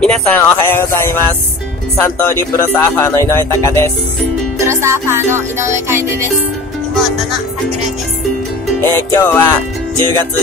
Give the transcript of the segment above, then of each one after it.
皆さんおはようございます。三刀流プロサーファーの井上隆です。プロサーファーの井上楓です。妹の桜井です。えー今日は10月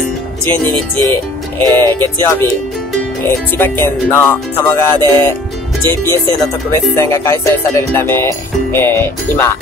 12日、えー月曜日、えー千葉県の鴨川で JPSA の特別戦が開催されるため、えー今、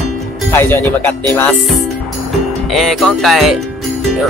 会場に向かっています。えー今回、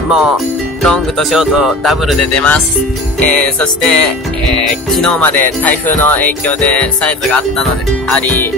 もう、ロングとショートダブルで出ます。えーそして、えー昨日まで台風の影響でサイズがあったので、あり、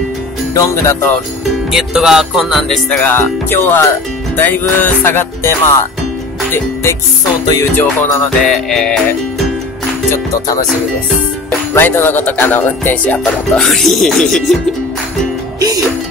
ロングだとゲットが困難でしたが、今日はだいぶ下がって、まあ、で、できそうという情報なので、えー、ちょっと楽しみです。毎度のごとくあの、運転手はこの通り。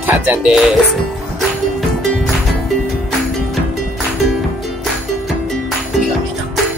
母ちゃんです。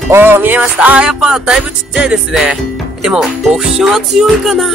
おー、見えました。あー、やっぱ、だいぶちっちゃいですね。でも、オフショア強いかな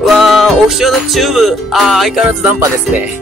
うわー、オフショアのチューブ、あー、相変わらずダンパですね。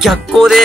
逆光で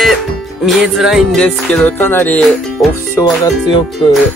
見えづらいんですけど、かなりオフショアが強く、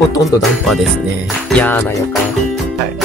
ほとんどダンパーですね。嫌な予感。はい。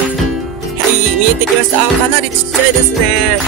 はい、見えてきました。あー、かなりちっちゃいですね。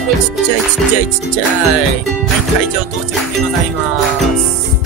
ちっちゃいちっちゃいちっちゃい。はい、会場到着でございます。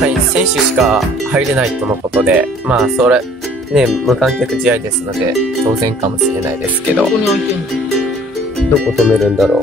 はい、選手しか入れないとのことで、まあ、それ、ね、無観客試合ですので、当然かもしれないですけど、ここに置いてんのどこ止めるんだろう？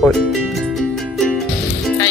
はい、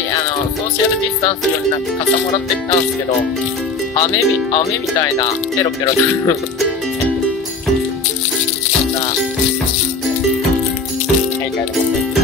あの、ソーシャルディスタンスよりなんか傘もらってきたんですけど、雨み、雨みたいな、ペロペロ会で持ってきた。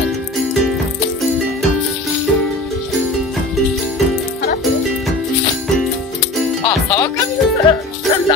あ、沢上のさ、なんだ。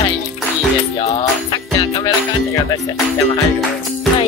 はい、い。い。ですよ。さっきのカメラ関係が出して、山入る。はい。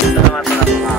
そのままそのまま。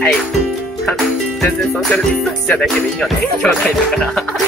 はい。か全然ソーシャルディスタンスじゃない。けどい。い。よね。兄弟だから。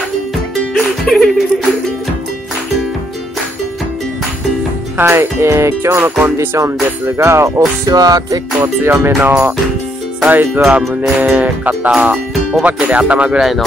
はい、えー、今日のコンディションですが、オフショア結構強めの、サイズは胸、肩、お化けで頭ぐらいの、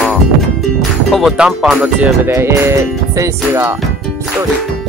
ほぼダンパーのチューブで、えー、選手が1人、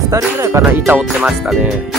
2人ぐらいかな、板折ってましたね。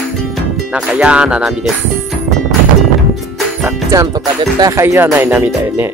なんか嫌な波です。さっちゃんとか絶対入らない波だよね。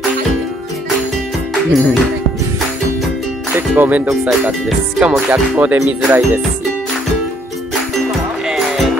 結構めんどくさい感じです。しかも逆光で見づらいですし。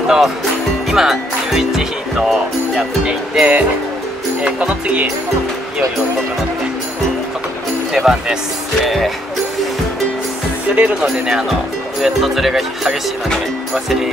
と、今11ヒートやっていて、えーこの次、いよいよ僕のね、出番です。えー、擦れるのでね、あの、ウェットずれが激しいので、忘れ、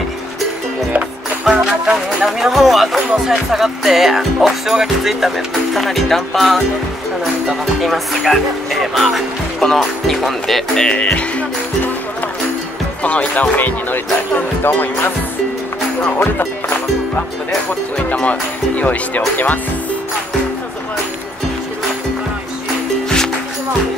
まあなんかね、波の方はどんどんサイズ下がって、オフショアがきついため、かなりダンパーな波となっていますが、えー、まあ、この2本で、えー、この板をメインに乗りたいと思います。まあ、折れた時のバックで、こっちの板も用意しておきます。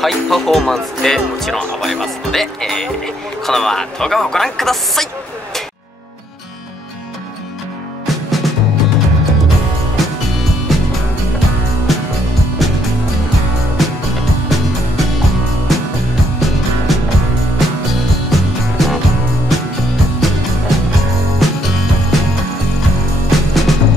ハイパフォーマンスでもちろん暴れますので、えー、このまま動画をご覧くださ。い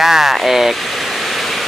が、えー、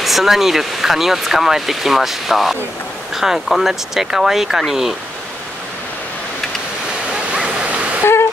砂にいるカニを捕まえてきました。はいこんなちっちゃいかわいいカニ。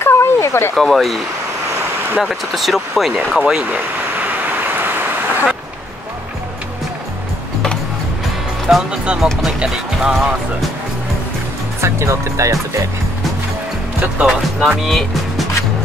かわいいねこれ。かわいい。なんかちょっと白っぽいね。かわいいね。ラウンド2もこの板でいきます。さっき乗ってたやつで。ちょっと波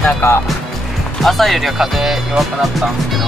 なんか朝よりは風弱くなったんですけど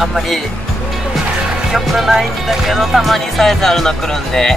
あんまり良くないんだけどたまにサイズあるの来るんで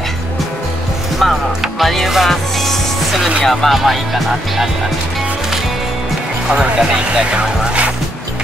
まあマニューバーするにはまあまあいいかなって感じなんでこの板でいきたいと思います。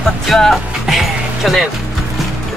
こっちは、え 去年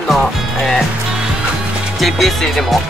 の、えー JPS でも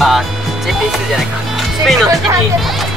あ JPS じゃないか。スペインの時に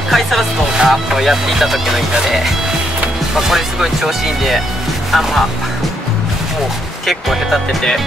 カイサラスとかをやっていた時の板で、まあ、これすごい調子いいんであまあもう結構へたってて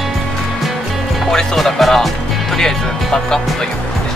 折れそうだからとりあえずバックアップという。こで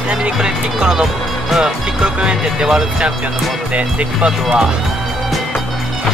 ちなみにこれピッコロの、うん、ピッコロクメンテってワールドチャンピオンのボードでデッキパッドは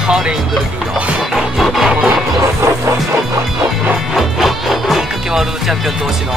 ハーレイングルギーの。いいかけワールドチャンピオン同士の。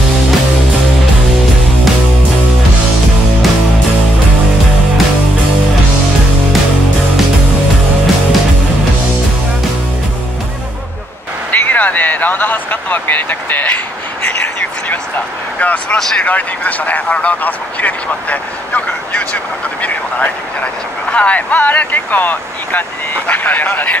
に移りました。いや素晴らしいライディングでしたね、あのラウンドハウスも綺麗に決まって、よく YouTube なんかで見るようなライディングじゃないでしょうか。はい。まああれは結構いい感じに決まりましたね。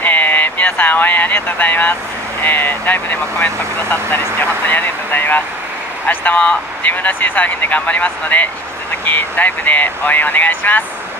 えー、皆さん応援ありがとうございます、えー、ライブでもコメントくださったりして本当にありがとうございます。明日も自分らしいサーフィンで頑張りますので引き続きライブで応援お願いします